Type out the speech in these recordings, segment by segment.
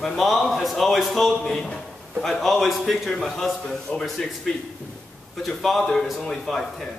My mom has always told me I'd always picture my husband over six feet, but your father is only 5'10".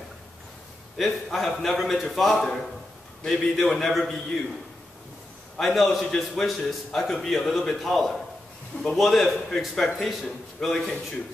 If I have never met your father, maybe there will never be you. I know she just wishes I could be a little bit taller, but what if her expectation really came true?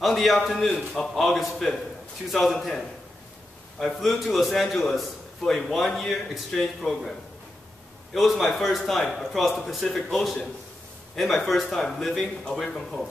On the afternoon of August 5th, 2010, I flew to Los Angeles for a one-year exchange program. It was my first time across the Pacific Ocean and my first time living away from home.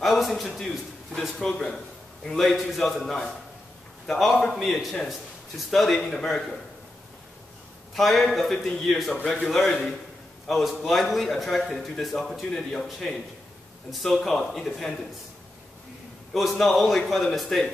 I was introduced to this program in late 2009 that offered me a chance to study in America. Tired of 15 years of regularity, I was blindly attracted to this opportunity of change and so-called independence. It was not only quite a mistake,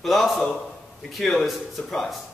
but also a careless surprise.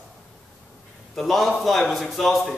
The long flight was exhausting,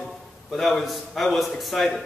but I was, I was excited,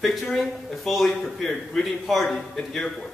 picturing a fully prepared greeting party at the airport.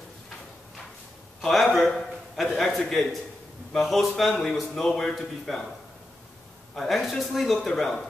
However, at the exit gate, my host family was nowhere to be found. I anxiously looked around,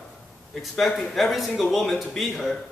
expecting every single woman to be her,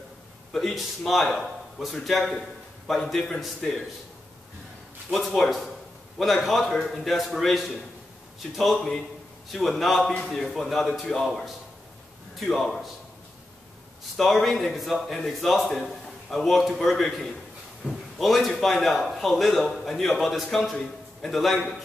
but each smile was rejected by indifferent stares. What's worse, when I caught her in desperation, she told me she would not be there for another two hours. Two hours. Starving and, exhausted, I walked to Burger King, only to find out how little I knew about this country and the language.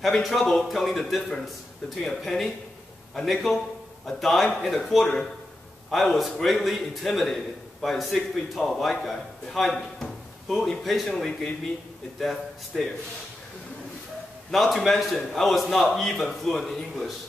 Having trouble telling the difference between a penny, a nickel, a dime, and a quarter, I was greatly intimidated by a six feet tall white guy behind me, who impatiently gave me a death stare. Not to mention, I was not even fluent in English.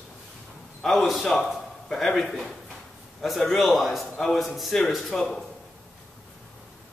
I was shocked by everything as I realized I was in serious trouble.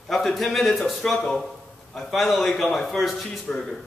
After 10 minutes of struggle, I finally got my first cheeseburger.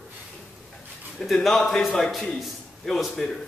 It did not taste like cheese, it was bitter.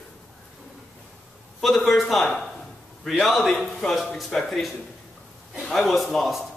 For the first time, reality crushed expectation. I was lost,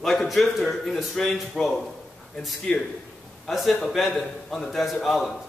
like a drifter in a strange world, and scared, as if abandoned on a desert island.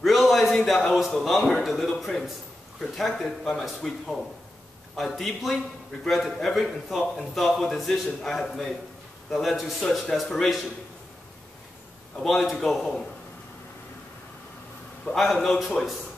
Realizing that I was no longer the little prince, protected by my sweet home, I deeply regretted every and thoughtful decision I had made that led to such desperation. I wanted to go home. But I have no choice.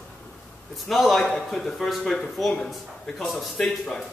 It's not like I quit the first grade performance because of stage fright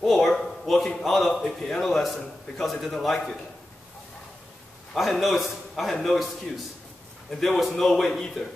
or walking out of a piano lesson because I didn't like it. I had no, I had no excuse, and there was no way either.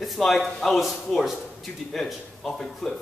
It's like I was forced to the edge of a cliff.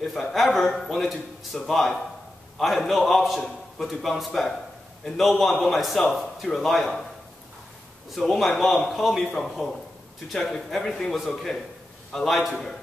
If I ever wanted to survive, I had no option but to bounce back, and no one but myself to rely on. So when my mom called me from home to check if everything was okay, I lied to her.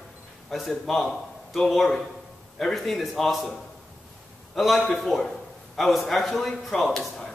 I said, Mom, don't worry, everything is awesome. Unlike before, I was actually proud this time.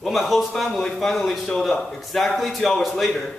When my host family finally showed up exactly two hours later,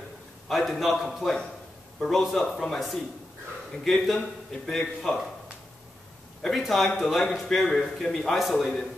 I did not complain, but rose up from my seat and gave them a big hug. Every time the language barrier kept me isolated,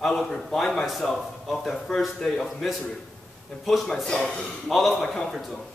I would remind myself of that first day of misery and push myself out of my comfort zone.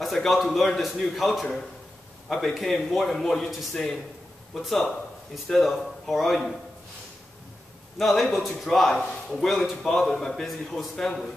As I got to learn this new culture, I became more and more used to saying, what's up, instead of, how are you? Not able to drive or willing to bother my busy host family,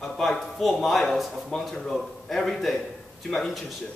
I biked four miles of mountain road every day to my internship.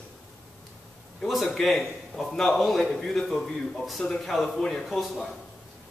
It was a game of not only a beautiful view of Southern California coastline,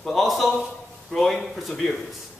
but also growing perseverance.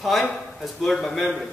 Time has blurred my memory,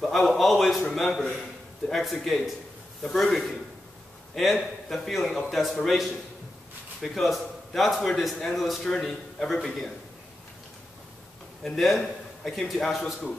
but I will always remember the exit gate, the Burger King, and the feeling of desperation, because that's where this endless journey ever began. And then I came to Asheville School.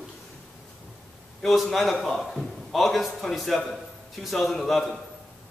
It was 9 o'clock, August 27, 2011.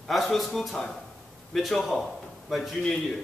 Asheville school time, Mitchell Hall, my junior year.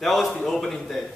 That was the opening day.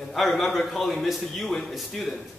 And I remember calling Mr. Ewan a student,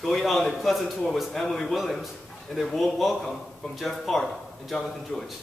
going on a pleasant tour with Emily Williams, and a warm welcome from Jeff Park and Jonathan George.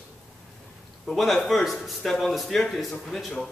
But when I first stepped on the staircase of Mitchell,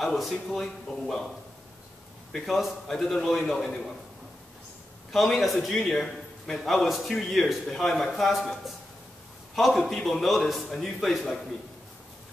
I was simply overwhelmed because I didn't really know anyone. Coming as a junior meant I was two years behind my classmates. How could people notice a new face like me?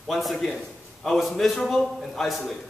Once again, I was miserable and isolated.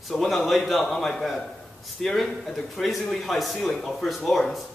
So when I lay down on my bed, staring at the crazily high ceiling of First Lawrence,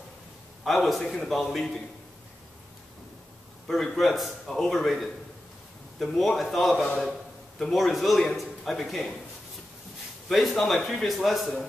I was thinking about leaving. But regrets are overrated. The more I thought about it, the more resilient I became. Based on my previous lesson,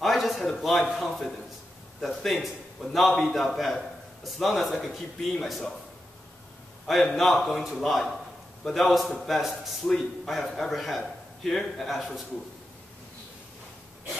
I just had a blind confidence that things would not be that bad as long as I could keep being myself. I am not going to lie, but that was the best sleep I have ever had here at Asheville School.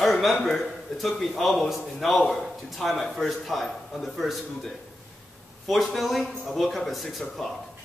I remember it took me almost an hour to tie my first tie on the first school day. Fortunately, I woke up at 6 o'clock.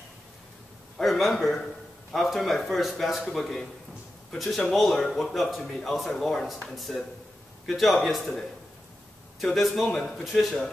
I remember after my first basketball game, Patricia Moeller walked up to me outside Lawrence and said, Good job yesterday. Till this moment, Patricia,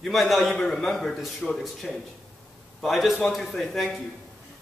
you might not even remember this short exchange. But I just want to say thank you,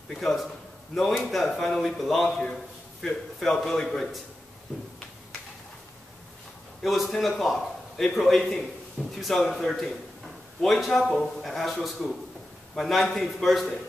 because knowing that I finally belong here felt really great. It was 10 o'clock, April 18, 2013. Boyd Chapel at Asheville School, my 19th birthday.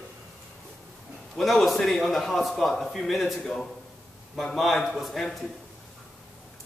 When I was sitting on the hot spot a few minutes ago, my mind was empty.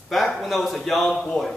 Back when I was a young boy,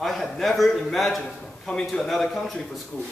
I had never imagined coming to another country for school.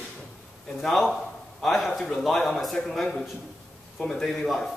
And now, I have to rely on my second language for my daily life.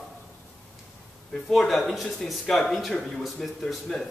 Before that interesting Skype interview with Mr. Smith,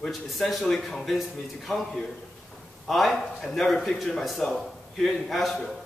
which essentially convinced me to come here, I had never pictured myself here in Asheville,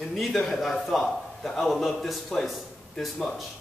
and neither had I thought that I would love this place this much.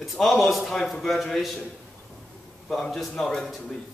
It's almost time for graduation, but I'm just not ready to leave.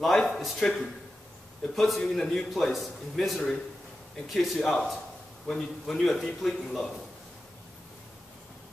Life is tricky. It puts you in a new place, in misery, and kicks you out when you, when you are deeply in love.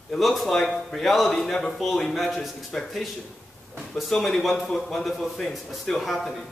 It looks like reality never fully matches expectation. But so many wonderful, wonderful things are still happening,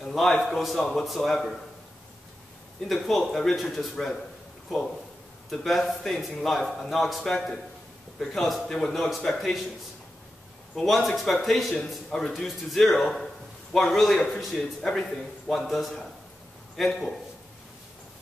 and life goes on whatsoever. In the quote that Richard just read, quote, the best things in life are not expected because there were no expectations. When one's expectations are reduced to zero, one really appreciates everything one does have. End quote.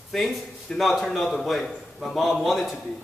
Things did not turn out the way my mom wanted to be,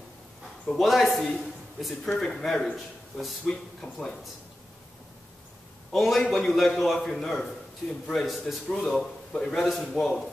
but what I see is a perfect marriage with sweet complaints. Only when you let go of your nerve to embrace this brutal but iridescent world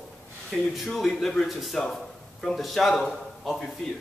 can you truly liberate yourself from the shadow of your fear.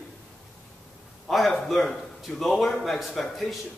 I have learned to lower my expectation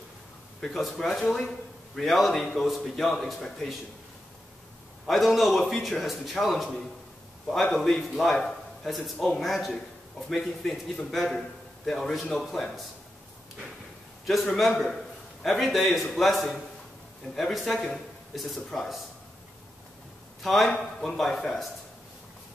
because gradually reality goes beyond expectation. I don't know what future has to challenge me, but I believe life has its own magic of making things even better than original plans. Just remember, every day is a blessing and every second is a surprise. Time went by fast.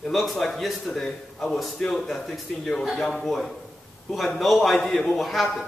It looks like yesterday I was still that 16-year-old young boy who had no idea what would happen.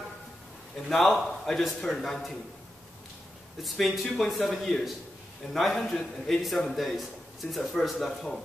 And now I just turned 19. It's been 2.7 years and 987 days since I first left home.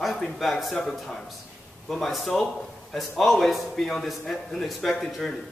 I've been back several times, but my soul has always been on this unexpected journey.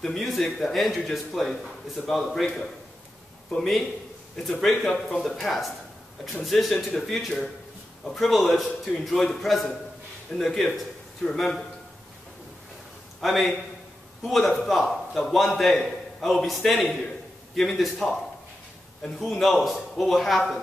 The music that Andrew just played is about a breakup. For me, it's a breakup from the past, a transition to the future, a privilege to enjoy the present, and a gift to remember. I mean, who would have thought that one day I will be standing here giving this talk? And who knows what will happen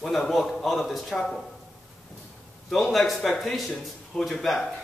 when I walk out of this chapel? Don't let expectations hold you back.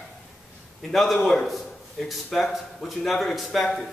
In other words, Expect what you never expected,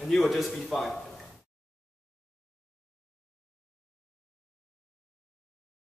and you will just be fine.